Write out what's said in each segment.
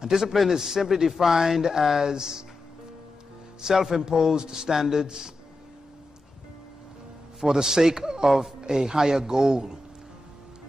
And discipline is simply defined as self imposed standards for the sake of a higher goal.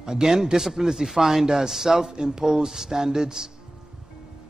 Again, discipline is defined as self imposed standards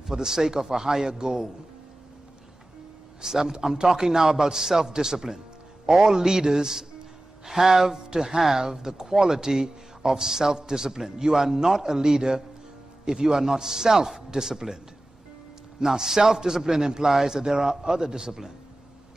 for the sake of a higher goal. So I'm, I'm talking now about self discipline. All leaders have to have the quality of self discipline. You are not a leader if you are not self disciplined. Now, self discipline implies that there are other discipline.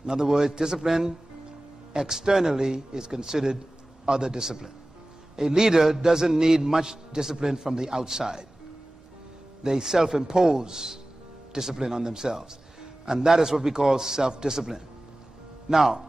In other words, discipline externally is considered other discipline. A leader doesn't need much discipline from the outside, they self impose discipline on themselves. And that is what we call self discipline. Now,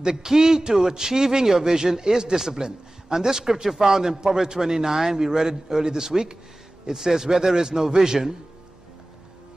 the key to achieving your vision is discipline. And this scripture found in Proverbs 29, we read it early this week. It says, Where there is no vision,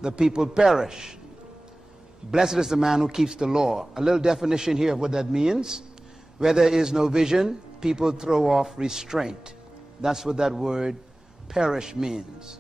the people perish. Blessed is the man who keeps the law. A little definition here of what that means. Where there is no vision, people throw off restraint. That's what that word perish means.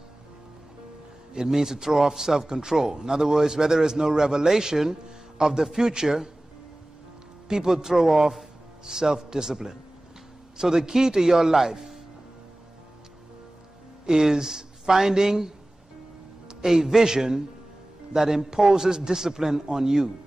It means to throw off self control. In other words, where there is no revelation of the future, people throw off self discipline. So the key to your life is finding a vision that imposes discipline on you.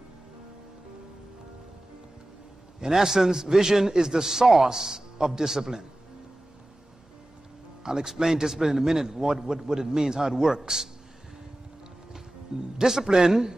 In essence, vision is the source of discipline. I'll explain discipline in a minute, what, what, what it means, how it works. Discipline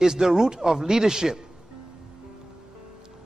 is the root of leadership.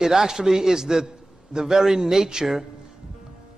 It actually is the, the very nature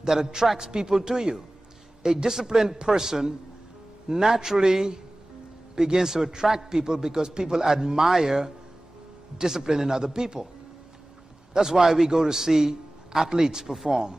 that attracts people to you. A disciplined person naturally begins to attract people because people admire discipline in other people. That's why we go to see athletes perform.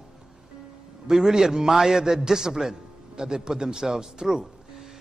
We really admire their discipline that they put themselves through.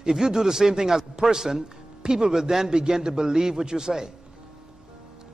If you do the same thing as a person, people will then begin to believe what you say.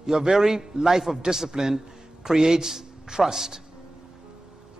Your very life of discipline creates trust.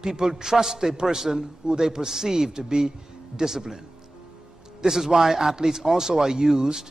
People trust a person who they perceive to be disciplined. This is why athletes also are used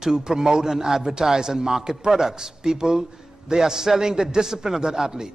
to promote and advertise and market products. People, they are selling the discipline of that athlete.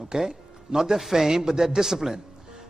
Okay? Not their fame, but their discipline.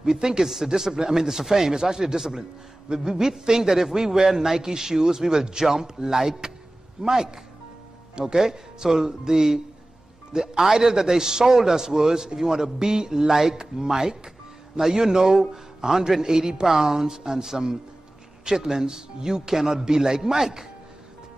We think it's a discipline. I mean, it's a fame. It's actually a discipline. We, we think that if we wear Nike shoes, we will jump like Mike. Okay? So the, the idea that they sold us was if you want to be like Mike, now you know 180 pounds and some chitlins, you cannot be like Mike.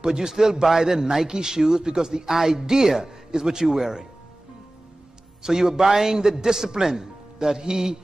But you still buy the Nike shoes because the idea is what you're wearing. So you are buying the discipline that he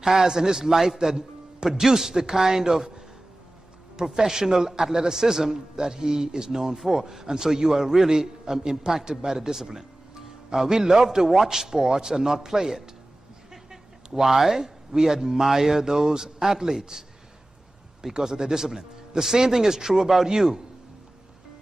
has in his life that produced the kind of professional athleticism that he is known for. And so you are really um, impacted by the discipline. Uh, we love to watch sports and not play it. Why? we admire those athletes because of their discipline. The same thing is true about you.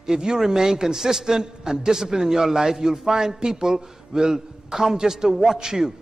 If you remain consistent and disciplined in your life, you'll find people will come just to watch you.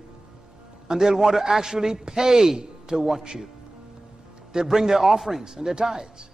And they'll want to actually pay to watch you. They'll bring their offerings and their tithes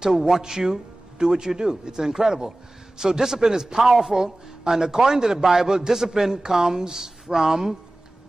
to watch you do what you do. It's incredible. So discipline is powerful, and according to the Bible, discipline comes from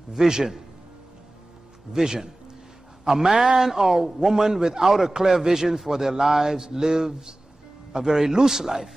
vision vision. A man or woman without a clear vision for their lives lives a very loose life.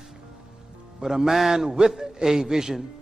But a man with a vision,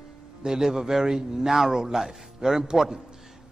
they live a very narrow life. Very important.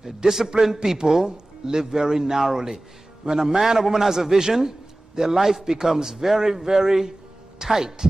The disciplined people live very narrowly. When a man or woman has a vision, their life becomes very, very tight.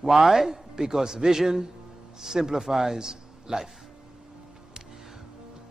Why? Because vision simplifies life.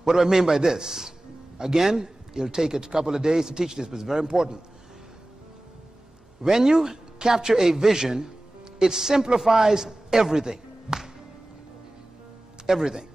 What do I mean by this? Again, it'll take a couple of days to teach this, but it's very important. When you capture a vision, it simplifies everything. Everything.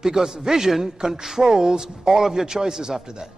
Because vision controls all of your choices after that.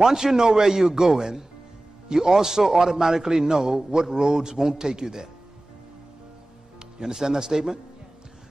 Once you know where you're going, you also automatically know what roads won't take you there. You understand that statement?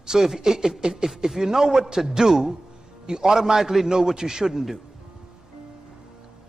So if, if, if, if, you know what to do, you automatically know what you shouldn't do.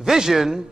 Vision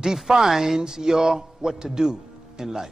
defines your what to do in life.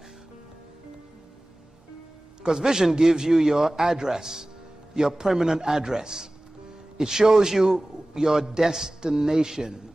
Because vision gives you your address, your permanent address. It shows you your destination,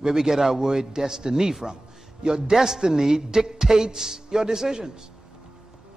where we get our word destiny from. Your destiny dictates your decisions.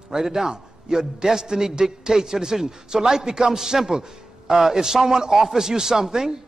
Write it down. Your destiny dictates your decisions. So life becomes simple. Uh, if someone offers you something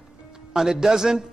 and it doesn't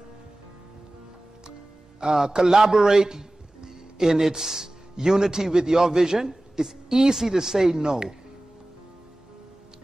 uh, collaborate in its unity with your vision, it's easy to say no.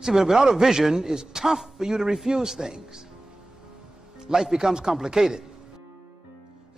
See, without a vision, it's tough for you to refuse things. Life becomes complicated.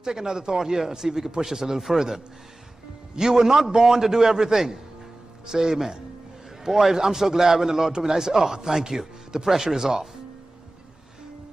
Take another thought here and see if we can push this a little further. You were not born to do everything. Say amen. Boy, I'm so glad when the Lord told me that. I said, oh, thank you. The pressure is off.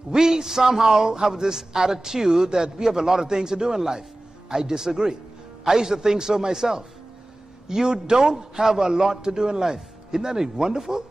We somehow have this attitude that we have a lot of things to do in life. I disagree. I used to think so myself. You don't have a lot to do in life. Isn't that wonderful?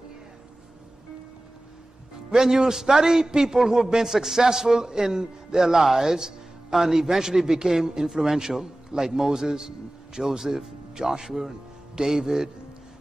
When you study people who have been successful in their lives and eventually became influential, like Moses, Joseph, Joshua, David,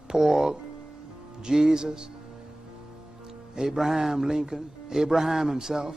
Paul, Jesus, Abraham, Lincoln, Abraham himself.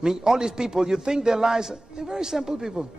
I mean, all these people, you think their lives, they're very simple people.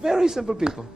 Very simple people.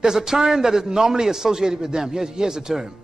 There's a term that is normally associated with them. Here's, here's a term.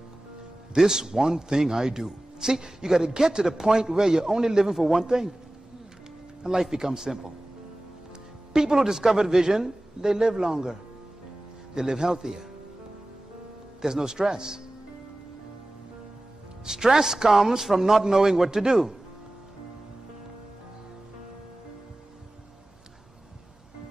This one thing I do. See, you got to get to the point where you're only living for one thing. And life becomes simple. People who discovered vision, they live longer. They live healthier. There's no stress. Stress comes from not knowing what to do.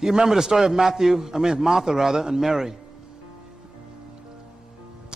You remember the story of Matthew, I mean Martha rather, and Mary.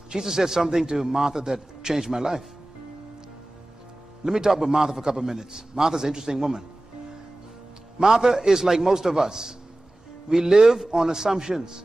Jesus said something to Martha that changed my life. Let me talk about Martha for a couple of minutes. Martha's an interesting woman. Martha is like most of us. We live on assumptions,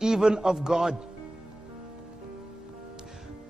even of God.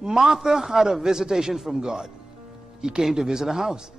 Martha had a visitation from God. He came to visit her house.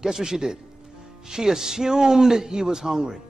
Guess what she did? She assumed he was hungry.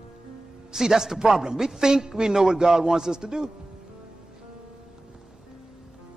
See, that's the problem. We think we know what God wants us to do.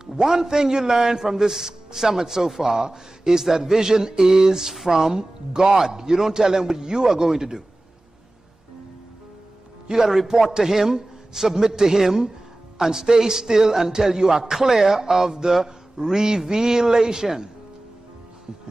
One thing you learn from this summit so far is that vision is from God. You don't tell him what you are going to do. You got to report to him, submit to him, and stay still until you are clear of the revelation.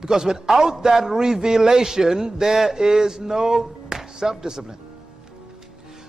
because without that revelation, there is no self discipline.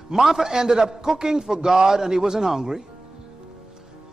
Martha ended up cooking for God and he wasn't hungry.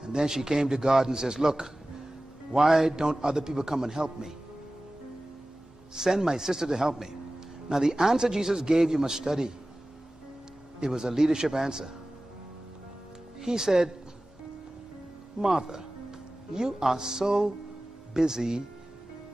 And then she came to God and says, Look, why don't other people come and help me? Send my sister to help me. Now, the answer Jesus gave you must study. It was a leadership answer. He said, Martha, you are so busy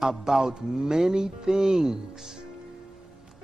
about many things.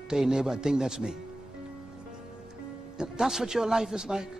Tell your neighbor, I think that's me. That's what your life is like.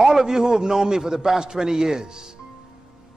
All of you who have known me for the past 20 years,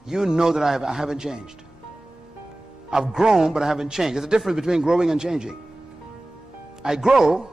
you know that I, have, I haven't changed. I've grown, but I haven't changed. There's a difference between growing and changing. I grow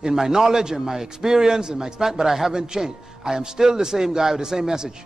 in my knowledge and my experience and my experience, but I haven't changed. I am still the same guy with the same message.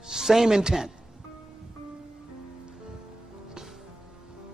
Same intent.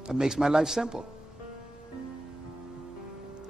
That makes my life simple.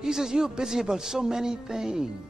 He says, You're busy about so many things.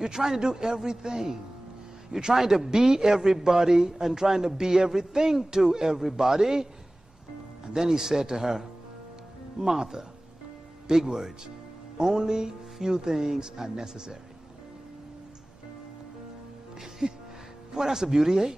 You're trying to do everything. You're trying to be everybody and trying to be everything to everybody. And then he said to her, Martha, Big words. Only few things are necessary. Boy, that's a beauty, eh?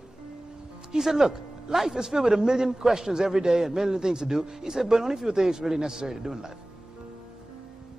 He said, look, life is filled with a million questions every day and a million things to do. He said, but only few things really necessary to do in life.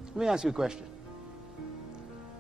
Let me ask you a question.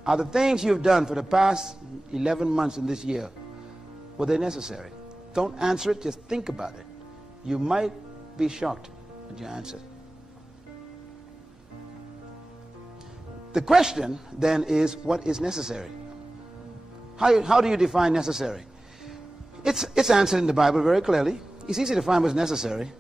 Are the things you've done for the past 11 months in this year, were they necessary? Don't answer it, just think about it. You might be shocked at your answer. The question then is what is necessary? How, how do you define necessary? It's, it's answered in the Bible very clearly. It's easy to find what's necessary.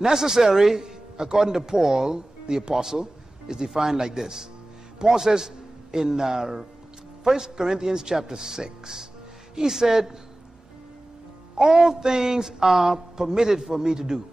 Necessary, according to Paul, the apostle, is defined like this. Paul says in uh, 1 Corinthians chapter 6, he said, All things are permitted for me to do.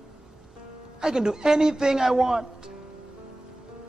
I can do anything I want.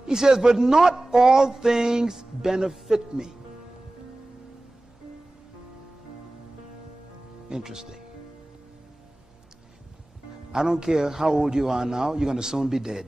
He says, But not all things benefit me. Interesting. I don't care how old you are now, you're going to soon be dead.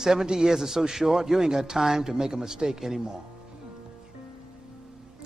70 years is so short, you ain't got time to make a mistake anymore.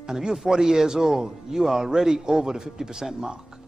And if you're 40 years old, you are already over the 50% mark.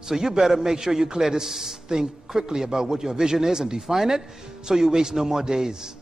So you better make sure you clear this thing quickly about what your vision is and define it so you waste no more days.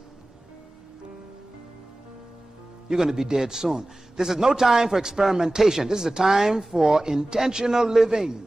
You're going to be dead soon. This is no time for experimentation. This is a time for intentional living.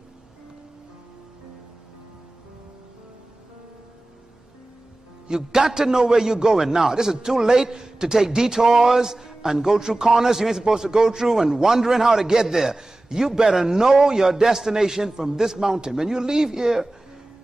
You got to know where you're going now. This is too late to take detours and go through corners you ain't supposed to go through and wondering how to get there. You better know your destination from this mountain. When you leave here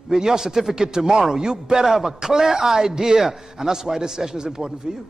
with your certificate tomorrow, you better have a clear idea. And that's why this session is important for you.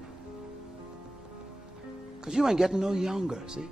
Because you ain't getting no younger, see?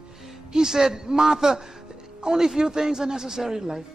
He said, Martha, only a few things are necessary in life.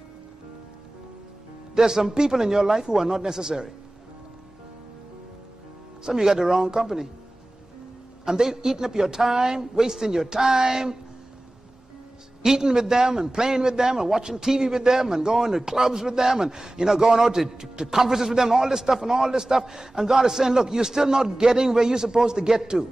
There's some people in your life who are not necessary. Some of you got the wrong company. And they've eaten up your time, wasting your time, eating with them and playing with them and watching TV with them and going to clubs with them and, you know, going out to, to, to conferences with them and all this stuff and all this stuff. And God is saying, look, you're still not getting where you're supposed to get to.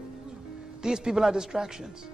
These people are distractions.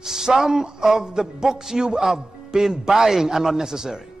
Some of the books you have been buying are not necessary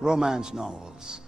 romance novels,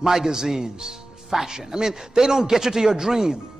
magazines, fashion. I mean, they don't get you to your dream.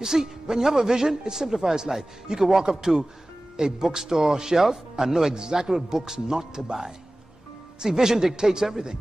You see, when you have a vision, it simplifies life. You can walk up to a bookstore shelf and know exactly what books not to buy. See, vision dictates everything.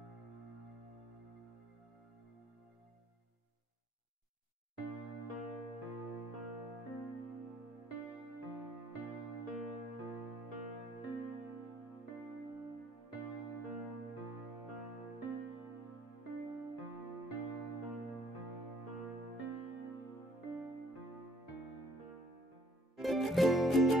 Música